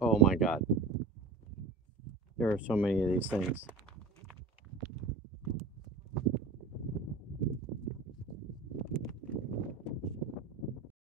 Oh my god. There are so many of these things.